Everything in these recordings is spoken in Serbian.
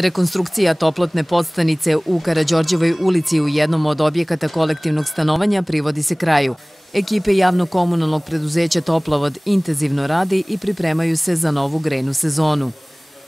Rekonstrukcija toplotne podstanice u Karadžorđevoj ulici u jednom od objekata kolektivnog stanovanja privodi se kraju. Ekipe javno-komunalnog preduzeća Toplovod intenzivno radi i pripremaju se za novu grenu sezonu.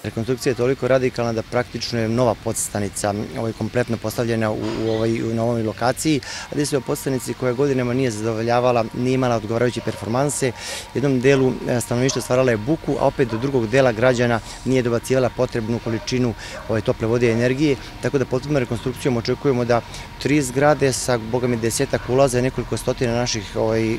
Rekonstrukcija je toliko radikalna da praktično je nova podstanica ovaj, kompletno postavljena u, u, ovoj, u novoj lokaciji. Radi se o podstanici koja godinama nije zadovoljavala, nije imala odgovarajuće performanse. Jednom delu e, stanovništva stvarala je buku, a opet do drugog dela građana nije dobacivala potrebnu količinu ovaj, tople vode i energije. Tako da potrebno rekonstrukcijom očekujemo da tri zgrade sa bogami desetak ulaza nekoliko stotina naših ovaj,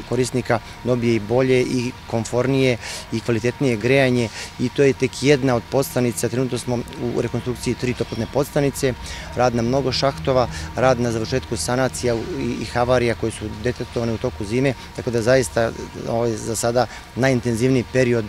korisnika dobije i bolje i konfornije i kvalitetnije grejanje i to je tek jedna od podstanica podstanica, trenutno smo u rekonstrukciji tri toplotne podstanice, rad na mnogo šahtova, rad na završetku sanacija i havarija koje su detektovane u toku zime, tako da zaista ovo je za sada najintenzivniji period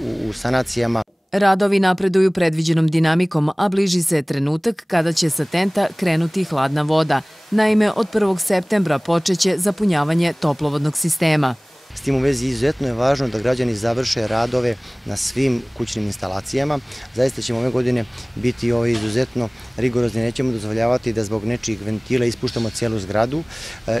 u sanacijama. Radovi napreduju predviđenom dinamikom, a bliži se trenutak kada će sa tenta krenuti hladna voda. Naime, od 1. septembra počeće zapunjavanje toplovodnog sistema. S tim u vezi izuzetno je važno da građani završe radove na svim kućnim instalacijama. Zaista ćemo ove godine biti ovo izuzetno rigorozni, nećemo dozvoljavati da zbog nečih ventila ispuštamo cijelu zgradu. E,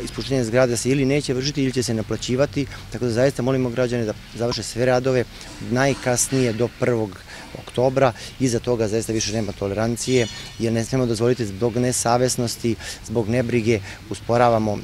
ispuštenje zgrada se ili neće vršiti ili će se naplaćivati, tako da zaista molimo građane da završe sve radove najkasnije do 1. oktobra. Iza toga zaista više nema tolerancije, jer ne smemo dozvoliti zbog nesavesnosti, zbog nebrige, usporavamo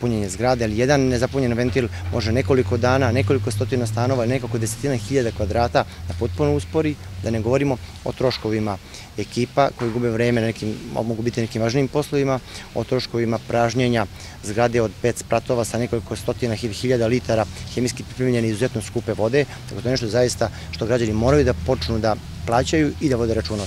punjenje zgrade, ali jedan nezapunjen ventil može nekoliko dana, nekoliko stotina stanova, nekako desetina hiljada kvadrata da potpuno uspori, da ne govorimo o troškovima ekipa koji gube vreme na nekim, mogu biti nekim važnijim poslovima, o troškovima pražnjenja zgrade od pet spratova sa nekoliko stotina hiljada litara hemijski pripremljene izuzetno skupe vode, tako to je nešto zaista što građani moraju da počnu da plaćaju i da vode računa o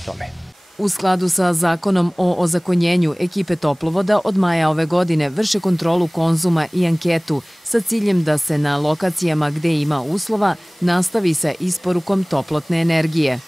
tome. U skladu sa zakonom o ozakonjenju, ekipe toplovoda od maja ove godine vrše kontrolu konzuma i anketu sa ciljem da se na lokacijama gde ima uslova nastavi sa isporukom toplotne energije.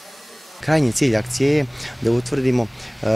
Krajnji cilj akcije je da utvrdimo uh,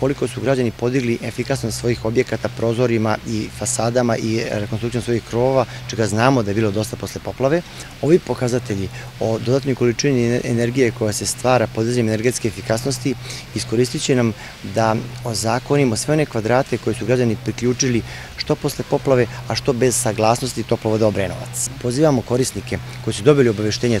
koliko su građani podigli efikasnost svojih objekata prozorima i fasadama i rekonstrukcijom svojih krovova, čega znamo da je bilo dosta posle poplave. Ovi pokazatelji o dodatnoj količini energije koja se stvara podizanjem energetske efikasnosti iskoristit će nam da ozakonimo sve one kvadrate koje su građani priključili što posle poplave, a što bez saglasnosti toplovoda Obrenovac. Pozivamo korisnike koji su dobili obaveštenje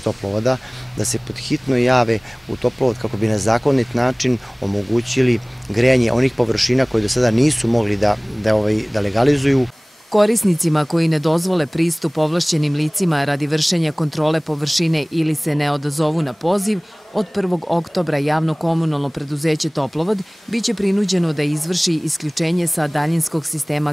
toplovoda da se podhitno jave u toplovod kako bi na zakonit način omogućili grejanje onih površina koje do sada nisu mogli da, da, ovaj, da legalizuju. Korisnicima koji ne dozvole pristup ovlašćenim licima radi vršenja kontrole površine ili se ne odazovu na poziv, od 1. oktobra javno-komunalno preduzeće Toplovod biće prinuđeno da izvrši isključenje sa daljinskog sistema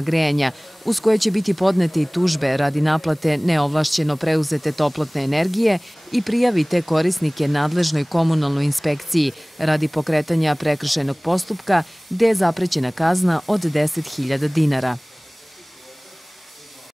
grejanja, uz koje će biti podnete i tužbe radi naplate neovlašćeno preuzete toplotne energije i prijavite korisnike nadležnoj komunalnoj inspekciji radi pokretanja prekršajnog postupka gde je zaprećena kazna od 10.000 dinara.